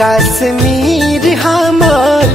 कश्मीर हमार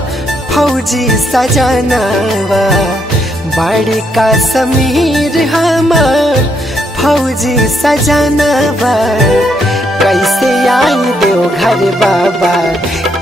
फौजी सजनावा। बड़ी कश्मीर हमार फौजी सजनावा। कैसे आई देव घर बाबा,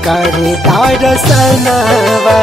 करे दर्शनवा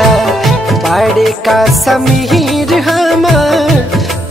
बड़े कश्मीर हमार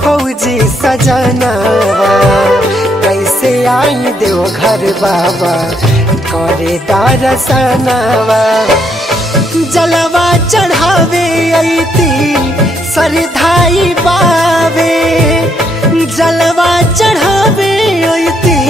फौजी देव घर बाबा, करे दर्शनवा जलवा चढ़ावे अती सरधाई बावे जलवा चढ़ावे अती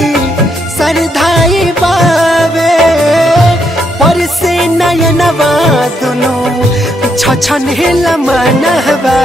सरधाई बावे पर से नयनवा दुनु, छछन मनहवा।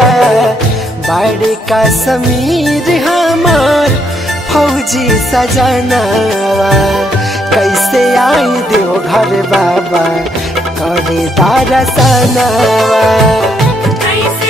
का समीर हमार फौजी सजनावा कैसे आई देव घर बाबा करे दर्शनवा कैसे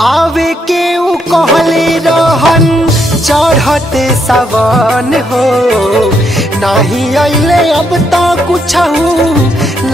आवे के उ कहले रहन, चढ़ते सवन हो। नाही अइले अब तो कुछ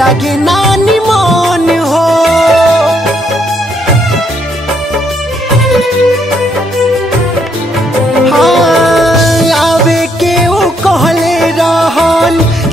लगे नानी मन हो।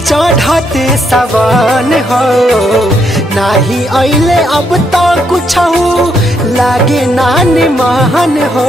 चढ़ते सवन हो। नाही अइले अब तो कुछ लागे नान महान हो।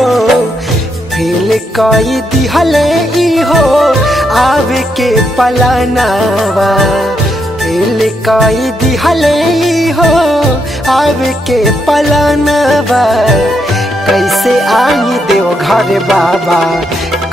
फेल कई दिहले इहो आवे के पलनावा। फेल कई दिहले इहो आवे के पलनावा। कैसे आई देव घर बाबा।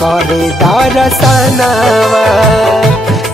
करे दर्शनवा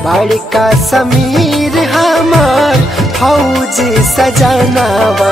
बड़का समीर फौजी सजनावा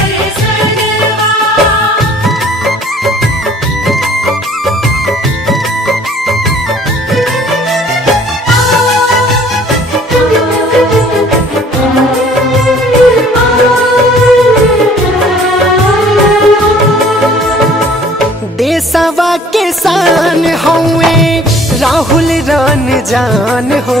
रन जान हो।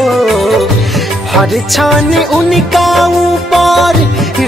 हर क्षण उनका ऊपर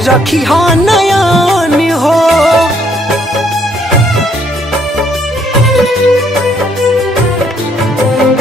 रखी नयन हो।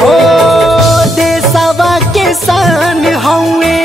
ओ देशवा के शान हौवे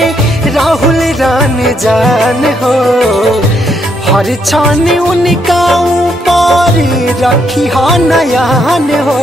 राहुल रन जान हो। हर क्षण उनका ऊपर रखी नयन हो।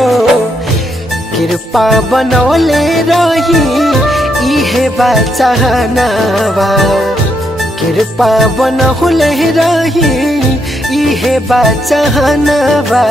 कृपा बनौले रही, इहे बचनावा कृपा बनौले रही, इहे बचनावा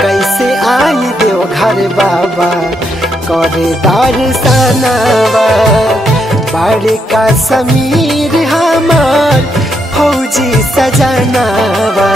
कैसे आई देव घर बाबा, करे दर्शनवा बड़का समीर हमार फौजी सजनावा।